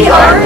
We are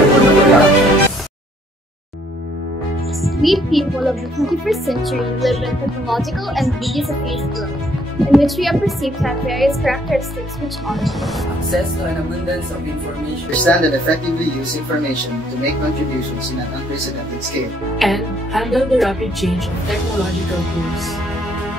We people of the 21st century live in technological and media-based world, in which we are perceived to have various characteristics which are access to an abundance of information, understand and effectively use information to make contributions in an unprecedented scale, and handle the rapid change of technological tools.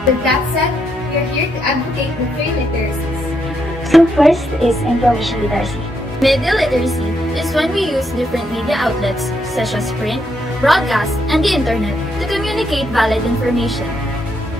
With that said, we are here to advocate the three literacies. So first is information literacy. Media literacy is when we use different media outlets such as print, broadcast, and the internet to communicate valid information.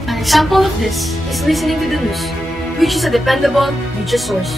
An example of this is listening to the news, which is a dependable media source.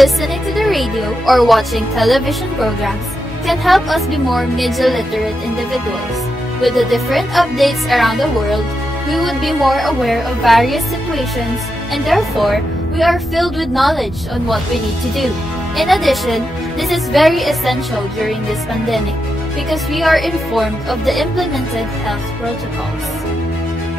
Listening to the radio or watching television programs can help us be more media literate individuals. With the different updates around the world, we would be more aware of various situations and therefore we are filled with knowledge on what we need to do. In addition, this is very essential during this pandemic because we are informed of the implemented health protocols.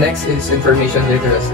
Next is information literacy.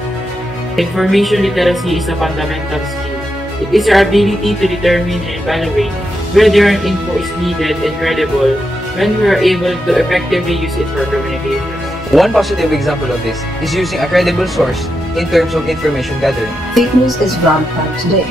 Information literacy is a fundamental skill. It is our ability to determine and evaluate whether an info is needed and credible when we are able to effectively use it for communication. One positive example of this is using a credible source in terms of information gathering. Fake news is rampant today.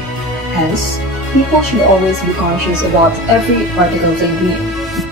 Hence, people should always be conscious about every article they read.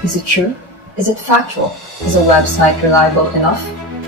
Is it true? Is it factual? Is a website reliable enough?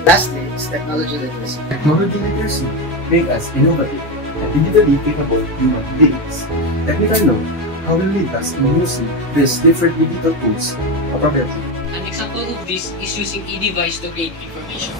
Lastly is technology literacy. Technology literacy make us innovative and digitally capable human beings. Technical know how will lead us in using these different digital tools appropriately. An example of this is using e-device to create information.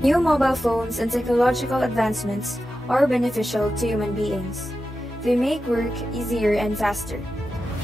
New mobile phones and technological advancements are beneficial to human beings. They make work easier and faster.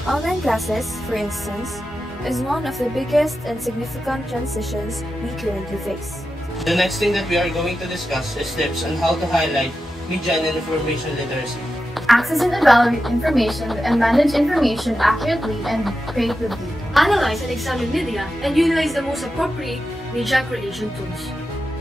Online classes, for instance, is one of the biggest and significant transitions we currently face. The next thing that we are going to discuss is tips on how to highlight media and information literacy. Access and evaluate information and manage information accurately and creatively. Analyze and examine media and utilize the most appropriate media creation tools.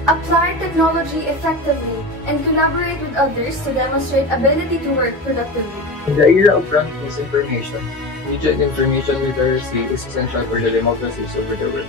Apply technology effectively and collaborate with others to demonstrate ability to work productively. In the era of brand misinformation, and information literacy is essential for the democracies over the world.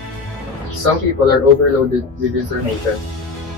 Some people are overloaded with information,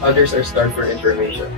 others are starved for information.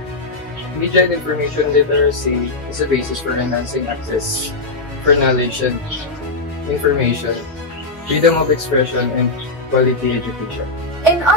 And information literacy is a basis for enhancing access for knowledge and information, freedom of expression, and quality education.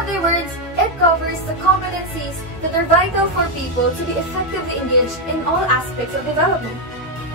In other words, it covers the competencies that are vital for people to be effectively engaged in all aspects of development.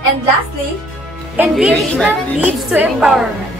And lastly, engagement leads to empowerment.